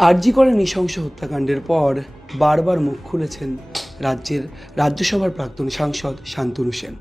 আরজি করে নৃশংস হত্যাকাণ্ডের পর বারবার মুখ খুলেছেন রাজ্যের রাজ্যসভার প্রাক্তন সাংসদ শান্তনু সেন।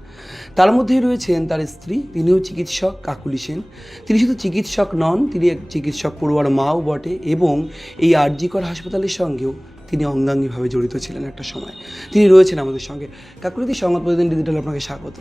তার মধ্যেই রয়েছেন তার স্ত্রী, তিনিও চিকিৎসক কাকুলি সেন। তিনি শুধু চিকিৎসক নন, তিনি এক চিকিৎসক পড়ুয়ার মাও বটে এবং এই আরজিকর হাসপাতালের সঙ্গেও তিনি অঙ্গাঙ্গিভাবে জড়িত ছিলেন একটা সময়। তিনি রয়েছেন আমাদের সঙ্গে। কাকুলিদি সংবাদ প্রতিদিন ডিজিটাল আপনাকে স্বাগত।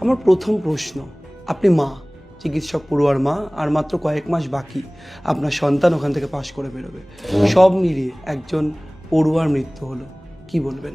আমার প্রথম প্রশ্ন, আপনি মা? চিকিৎসক পড়ুয়ার মা আর মাত্র কয়েক মাস বাকি। আপনার সন্তান ওখান থেকে পাশ করে বেরোবে। সব মিলিয়ে একজন পড়ুয়ার মৃত্যু হলো। কি বলবেন?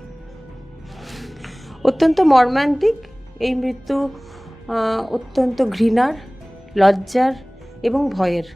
অত্যন্ত মর্মান্তিক। এই মৃত্যু অত্যন্ত ঘৃণার, লজ্জার এবং ভয়ের।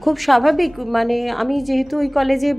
খুব স্বাভাবিক। মানে আমি যেহেতু ওই কলেজে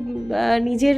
নিজের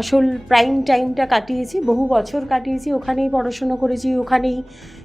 আসল প্রাইম টাইমটা কাটিয়েছি, বহু বছর কাটিয়েছি, ওখানেই পড়াশুনো করেছি, ওখানেই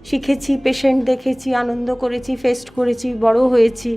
শিখেছি পেশেন্ট দেখেছি, আনন্দ করেছি ফেস্ট করেছি, বড় হয়েছি।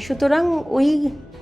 সুতরাং ওই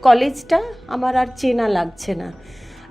কলেজটা আমার আর চেনা লাগছে না।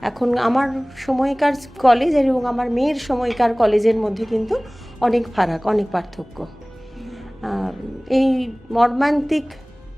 এখন আমার সময়কার কলেজ এবং আমার মেয়ের সময়কার কলেজের মধ্যে কিন্তু অনেক ফারাক, অনেক পার্থক্য। এই মর্মান্তিক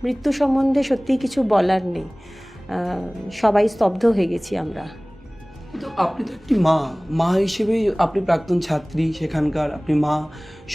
মৃত্যু সম্বন্ধে সত্যিই কিছু বলার নেই। সবাই স্তব্ধ হয়ে গেছি আমরা। কিন্তু আপনি তো একটি মা। মা হিসেবে আপনি প্রাক্তন ছাত্রী সেখানকার আপনি মা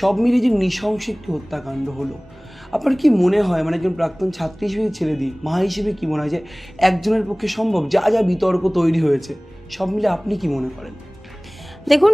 সব মিলিয়ে যে নৃশংস একটি হত্যাকাণ্ড হলো আপনার কি মনে হয়? মানে একজন প্রাক্তন ছাত্রী হিসেবে ছেড়ে দিই মা হিসেবে কি মনে হয় যে একজনের পক্ষে সম্ভব? যা যা বিতর্ক তৈরি হয়েছে সব মিলে আপনি কি মনে করেন? দেখুন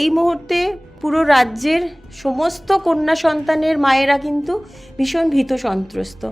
এই মুহূর্তে পুরো রাজ্যের সমস্ত কন্যা সন্তানের মায়েরা কিন্তু ভীষণ ভীত সন্ত্রস্ত।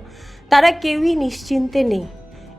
তারা কেউই নিশ্চিন্তে নেই।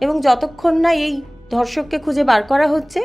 এবং যতক্ষণ না এই ধর্ষককে খুঁজে বার করা হচ্ছে,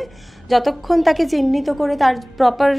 যতক্ষণ তাকে চিহ্নিত করে তার প্রপার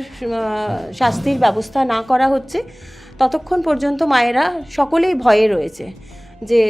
শাস্তির ব্যবস্থা না করা হচ্ছে, ততক্ষণ পর্যন্ত মায়েরা সকলেই ভয়ে রয়েছে যে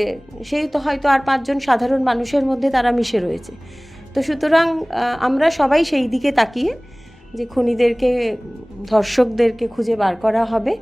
সেই তো হয়তো আর পাঁচজন সাধারণ মানুষের মধ্যে তারা মিশে রয়েছে। তো সুতরাং আমরা সবাই সেই দিকে তাকিয়ে যে খুনিদেরকে, ধর্ষকদেরকে খুঁজে বার করা হবে।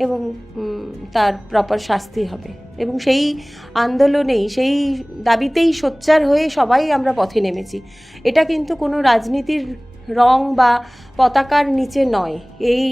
এবং তার প্রপার শাস্তি হবে। এবং সেই আন্দোলনেই, সেই দাবিতেই সোচ্চার হয়ে সবাই আমরা পথে নেমেছি। এটা কিন্তু কোনো রাজনীতির রং বা পতাকার নিচে নয়। এই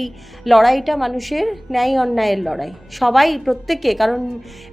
লড়াইটা মানুষের ন্যায় অন্যায়ের লড়াই। সবাই, প্রত্যেকে, কারণ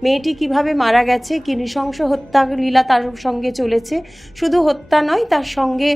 মেয়েটি কীভাবে মারা গেছে, কি নৃশংস হত্যা লীলা তার সঙ্গে চলেছে, শুধু হত্যা নয়, তার সঙ্গে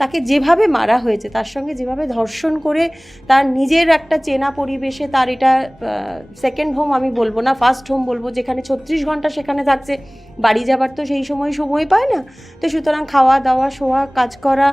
তাকে যেভাবে মারা হয়েছে, তার সঙ্গে যেভাবে ধর্ষণ করে তার নিজের একটা চেনা পরিবেশে তার এটা সেকেন্ড হোম আমি বলব না ফার্স্ট হোম বলব, যেখানে ছত্রিশ ঘণ্টা সেখানে থাকছে, বাড়ি যাবার তো সেই সময় সময় পায় না। তো সুতরাং খাওয়া দাওয়া শোয়া, কাজ করা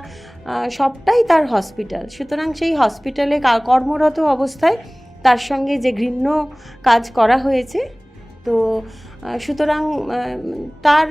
সবটাই তার হসপিটাল সুতরাং সেই হসপিটালে কর্মরত অবস্থায় তার সঙ্গে যে ঘৃণ্য কাজ করা হয়েছে, তো সুতরাং তার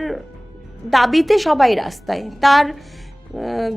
দাবিতে সবাই রাস্তায়, তার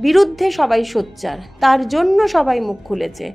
বিরুদ্ধে সবাই সোচ্চার, তার জন্য সবাই মুখ খুলেছে।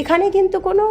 এখানে কিন্তু কোনো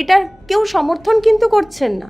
এটার কেউ সমর্থন কিন্তু করছেন না।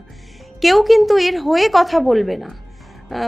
কেউ কিন্তু এর হয়ে কথা বলবে না।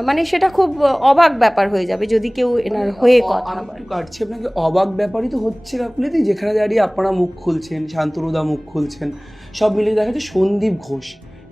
মানে সেটা খুব অবাক ব্যাপার হয়ে যাবে যদি কেউ এনার হয়ে কথা কাটছি আপনাকে অবাক ব্যাপারই তো হচ্ছে কাকুলিদি যেখানে দাঁড়িয়ে আপনারা মুখ খুলছেন শান্তনুদা মুখ খুলছেন সব মিলিয়ে দেখা যাচ্ছে সন্দীপ ঘোষ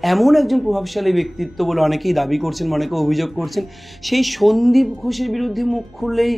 এমন একজন প্রভাবশালী ব্যক্তিত্ব বলে অনেকেই দাবি করছেন অনেকে অভিযোগ করছেন সেই সন্দীপ ঘোষের বিরুদ্ধে মুখ খুললেই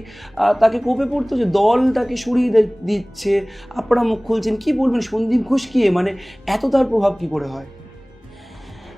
তাকে কোপে পড়তো যে দল তাকে সরিয়ে দিচ্ছে আপনারা মুখ খুলছেন কি বলবেন সন্দীপ ঘোষ কি মানে এত তার প্রভাব কি করে হয়?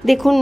দেখুন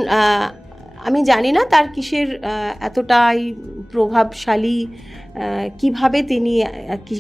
আমি জানি না তার কিসের এতটাই প্রভাবশালী কীভাবে তিনি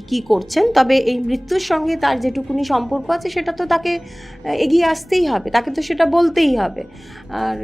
কি করছেন। তবে এই মৃত্যুর সঙ্গে তার যেটুকুনি সম্পর্ক আছে, সেটা তো তাকে এগিয়ে আসতেই হবে। তাকে তো সেটা বলতেই হবে। আর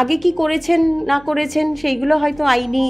আগে কি করেছেন, না করেছেন, সেইগুলো হয়তো আইনি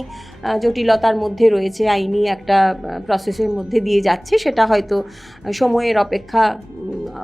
জটিলতার মধ্যে রয়েছে, আইনি একটা প্রসেসের মধ্যে দিয়ে যাচ্ছে। সেটা হয়তো সময়ের অপেক্ষা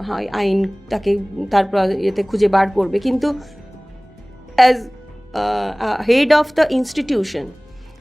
হয় আইন তাকে তার এতে খুঁজে বার করবে। কিন্তু as head of the institution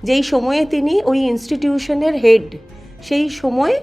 যেই সময়ে তিনি ওই ইনস্টিটিউশনের হেড সেই সময়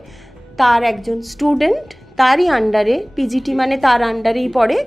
তার একজন স্টুডেন্ট তারই আন্ডারে পিজিটি মানে তার আন্ডারেই পড়ে,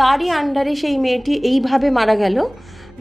তারই আন্ডারে সেই মেয়েটি এইভাবে মারা গেল।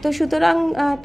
তো সুতরাং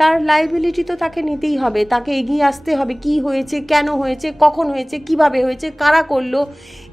তার লাইবিলিটি তো তাকে নিতেই হবে, তাকে এগিয়ে আসতে হবে, কি হয়েছে, কেন হয়েছে, কখন হয়েছে, কীভাবে হয়েছে, কারা করল,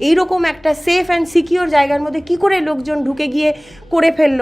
এইরকম একটা সেফ অ্যান্ড সিকিওর জায়গার মধ্যে কি করে লোকজন ঢুকে গিয়ে করে ফেলল।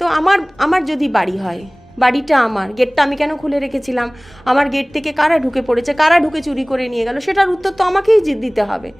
তো আমার আমার যদি বাড়ি হয় বাড়িটা আমার। গেটটা আমি কেন খুলে রেখেছিলাম? আমার গেট থেকে কারা ঢুকে পড়েছে? কারা ঢুকে চুরি করে নিয়ে গেল? সেটার উত্তর তো আমাকেই দিতে হবে।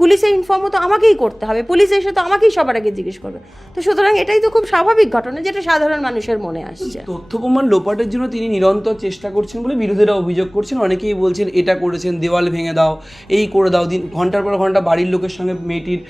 পুলিশে ইনফর্মও তো আমাকেই করতে হবে। পুলিশে এসে তো আমাকেই সবার আগে জিজ্ঞেস করবে। তো সুতরাং এটাই তো খুব স্বাভাবিক ঘটনা যেটা সাধারণ মানুষের মনে আসছে। তথ্য প্রমাণ লোপাটের জন্য তিনি নিরন্তর চেষ্টা করছেন বলে বিরোধীরা অভিযোগ করছেন। অনেকেই বলছেন এটা করেছেন দেওয়াল ভেঙে দাও এই করে দাও। দিন ঘণ্টার পর ঘণ্টা বাড়ির লোকের সঙ্গে মেয়েটির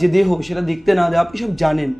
যে দেহ সেটা দেখতে না দেওয়া আপনি সব জানেন।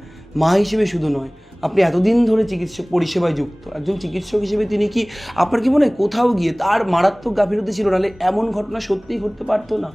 মা হিসেবে শুধু নয় আপনি এতদিন ধরে চিকিৎসক পরিষেবায় যুক্ত। একজন চিকিৎসক হিসেবে তিনি কি আপনার কি মনে হয় কোথাও গিয়ে তার মারাত্মক গাফিলতি ছিল নাহলে এমন ঘটনা সত্যিই ঘটতে পারতো না?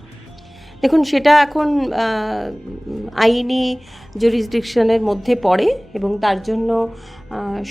দেখুন, সেটা এখন আইনি জুরিসডিকশনের মধ্যে পড়ে এবং তার জন্য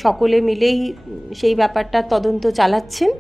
সকলে মিলেই সেই ব্যাপারটা তদন্ত চালাচ্ছেন।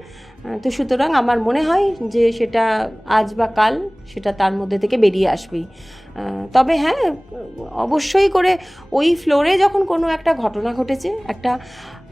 তো সুতরাং আমার মনে হয় যে সেটা আজ বা কাল সেটা তার মধ্যে থেকে বেরিয়ে আসবেই। তবে হ্যাঁ অবশ্যই করে ওই ফ্লোরে যখন কোনো একটা ঘটনা ঘটেছে একটা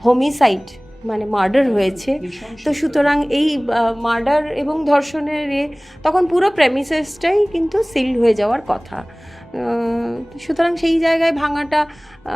হোমিসাইড মানে মার্ডার হয়েছে তো সুতরাং এই মার্ডার এবং ধর্ষণের এ তখন পুরো প্রেমিসেসটাই কিন্তু সিল হয়ে যাওয়ার কথা। সুতরাং সেই জায়গায় ভাঙাটা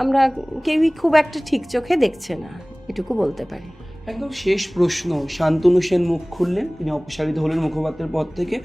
আমরা কেউই খুব একটা ঠিক চোখে দেখছে না এটুকু বলতে পারি। একদম শেষ প্রশ্ন। শান্তনু সেন মুখ খুললেন, তিনি অপসারিত হলেন মুখপাত্রের পদ থেকে।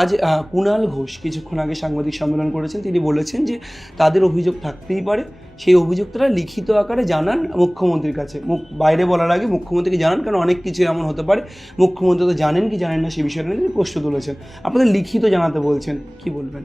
আজ কুণাল ঘোষ কিছুক্ষণ আগে সাংবাদিক সম্মেলন করেছেন, তিনি বলেছেন যে তাদের অভিযোগ থাকতেই পারে। সেই অভিযোগ তারা লিখিত আকারে জানান মুখ্যমন্ত্রীর কাছে। মুখ, বাইরে বলার আগে মুখ্যমন্ত্রীকে জানান, কারণ অনেক কিছু এমন হতে পারে। মুখ্যমন্ত্রী তো জানেন কি জানেন না সে বিষয়টা নিয়ে তিনি প্রশ্ন তুলেছেন। আপনাদের লিখিত জানাতে বলছেন, কি বলবেন?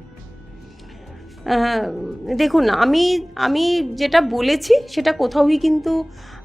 দেখুন, আমি আমি যেটা বলেছি, সেটা কোথাওই কিন্তু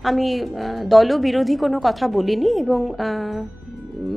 আমি আহ, দল বিরোধী কোনো কথা বলিনি এবং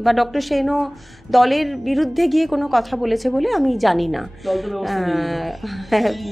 বা ডক্টর সেনও দলের বিরুদ্ধে গিয়ে কোনো কথা বলেছে বলে আমি জানি না।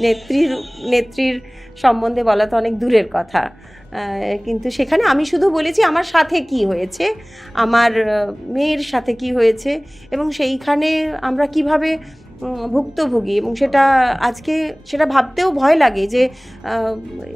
নেত্রীর নেত্রীর সম্বন্ধে বলা তো অনেক দূরের কথা। কিন্তু সেখানে আমি শুধু বলেছি আমার সাথে কি হয়েছে আমার মেয়ের সাথে কি হয়েছে এবং সেইখানে আমরা কীভাবে ভুক্তভোগী এবং সেটা আজকে, সেটা ভাবতেও ভয় লাগে যে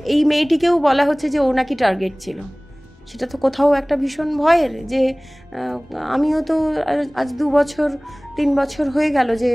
এই মেয়েটিকেও বলা হচ্ছে যে ও নাকি টার্গেট ছিল। সেটা তো কোথাও একটা ভীষণ ভয়ের যে আমিও তো আজ- দু বছর তিন বছর হয়ে গেল যে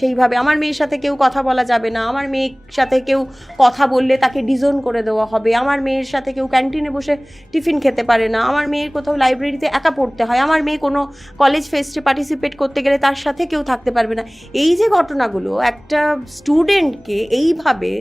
সেইভাবে। আমার মেয়ের সাথে কেউ কথা বলা যাবে না। আমার মেয়ের সাথে কেউ কথা বললে তাকে ডিজোন করে দেওয়া হবে। আমার মেয়ের সাথে কেউ ক্যান্টিনে বসে টিফিন খেতে পারে না। আমার মেয়ের কোথাও লাইব্রেরিতে একা পড়তে হয়। আমার মেয়ে কোনো কলেজ ফেস্টে পার্টিসিপেট করতে গেলে তার সাথে কেউ থাকতে পারবে না। এই যে ঘটনাগুলো, একটা স্টুডেন্টকে এইভাবে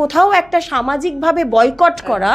কোথাও একটা সামাজিকভাবে বয়কট করা,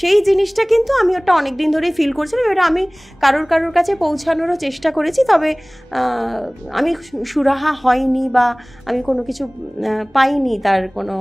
সেই জিনিসটা কিন্তু আমি ওটা অনেক দিন ধরেই ফিল করছিলাম। এটা আমি কারোর কারোর কাছে পৌঁছানোরও চেষ্টা করেছি। তবে আমি সুরাহা হয়নি বা আমি কোনো কিছু পাইনি তার কোনো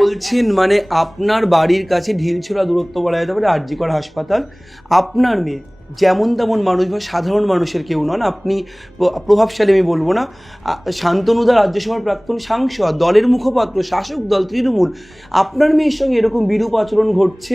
বলছেন? মানে আপনার বাড়ির কাছে ঢিলছোড়া দূরত্ব বলা যেতে পারে আরজিকর হাসপাতাল। আপনার মেয়ে যেমন তেমন মানুষ বা সাধারণ মানুষের কেউ নন। আপনি প্রভাবশালী আমি বলব না। শান্তনুদা রাজ্যসভার প্রাক্তন সাংসদ দলের মুখপাত্র শাসক দল তৃণমূল। আপনার মেয়ের সঙ্গে এরকম বিরূপ আচরণ ঘটছে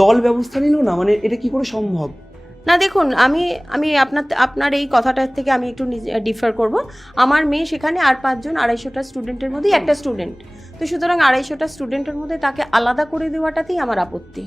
দল ব্যবস্থা নিল না? মানে এটা কি করে সম্ভব? না, দেখুন, আমি আমি আপনার আপনার এই কথাটার থেকে আমি একটু ডিফার করব। আমার মেয়ে সেখানে আর পাঁচজন আড়াইশোটা স্টুডেন্টের মধ্যেই একটা স্টুডেন্ট তো সুতরাং আড়াইশোটা স্টুডেন্টের মধ্যে তাকে আলাদা করে দেওয়াটাতেই আমার আপত্তি।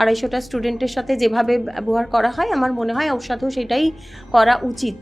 আড়াইশোটা স্টুডেন্টের সাথে যেভাবে ব্যবহার করা হয়, আমার মনে হয় ওর সাথেও সেটাই করা উচিত,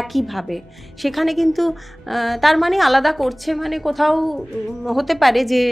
একইভাবে। সেখানে কিন্তু তার মানে আলাদা করছে মানে কোথাও হতে পারে যে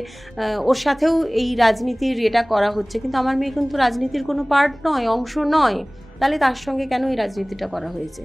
ওর সাথেও এই রাজনীতির এটা করা হচ্ছে। কিন্তু আমার মেয়ে কিন্তু রাজনীতির কোনো পার্ট নয়, অংশ নয়। তাহলে তার সঙ্গে কেন এই রাজনীতিটা করা হয়েছে?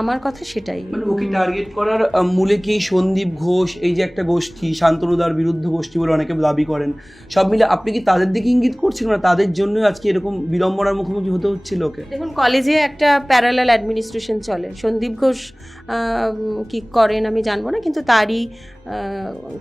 আমার কথা সেটাই। মানে ওকে টার্গেট করার মূলে কি সন্দীপ ঘোষ এই যে একটা গোষ্ঠী শান্তনুদার বিরুদ্ধ গোষ্ঠী বলে অনেকে দাবি করেন সব মিলে আপনি কি তাদের দিকে ইঙ্গিত করছেন না? তাদের জন্য আজকে এরকম বিড়ম্বনার মুখোমুখি হতে হচ্ছিল ওকে? দেখুন কলেজে একটা প্যারালাল অ্যাডমিনিস্ট্রেশন চলে। সন্দীপ ঘোষ কি করেন আমি জানব না কিন্তু তারই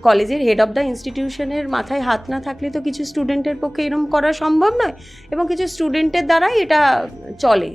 কলেজের হেড অফ দ্য ইনস্টিটিউশনের মাথায় হাত না থাকলে তো কিছু স্টুডেন্টের পক্ষে এরকম করা সম্ভব নয় এবং কিছু স্টুডেন্টের দ্বারাই এটা চলে।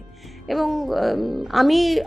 এবং আমি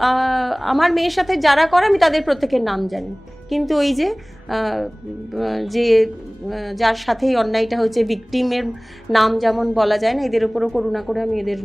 আমার মেয়ের সাথে যারা করে আমি তাদের প্রত্যেকের নাম জানি। কিন্তু ওই যে যে যার সাথেই অন্যায়টা হচ্ছে ভিকটিমের নাম যেমন বলা যায় না এদের উপরও করুণা করে আমি এদের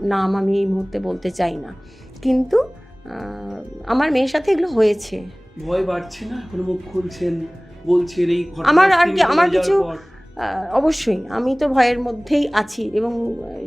নাম আমি এই মুহূর্তে বলতে চাই না। কিন্তু আমার মেয়ের সাথে এগুলো হয়েছে। ভয় বাড়ছে না? এখন মুখ খুলছেন বলছেন এই আমার আর কি- আমার কিছু- অবশ্যই, আমি তো ভয়ের মধ্যেই আছি এবং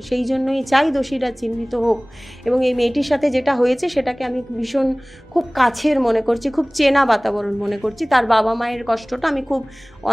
সেই জন্যই চাই দোষীরা চিহ্নিত হোক। এবং এই মেয়েটির সাথে যেটা হয়েছে, সেটাকে আমি ভীষণ খুব কাছের মনে করছি, খুব চেনা বাতাবরণ মনে করছি। তার বাবা মায়ের কষ্টটা আমি খুব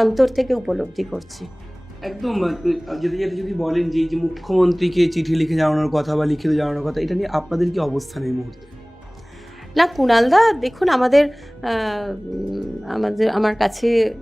অন্তর থেকে উপলব্ধি করছি। একদম যেতে যেতে যদি বলেন যে মুখ্যমন্ত্রীকে চিঠি লিখে জানানোর কথা বা লিখিত জানানোর কথা, এটা নিয়ে আপনাদের কি অবস্থান এই মুহূর্তে? না, কুণালদা, দেখুন আমাদের আমাদের, আমার কাছে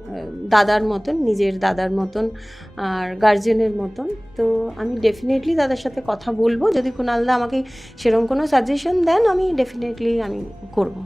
দাদার মতন, নিজের দাদার মতন, আর গার্জেনের মতন। তো আমি ডেফিনেটলি দাদার সাথে কথা বলব। যদি কুণালদা আমাকে সেরকম কোনো সাজেশন দেন, আমি ডেফিনেটলি আমি করব।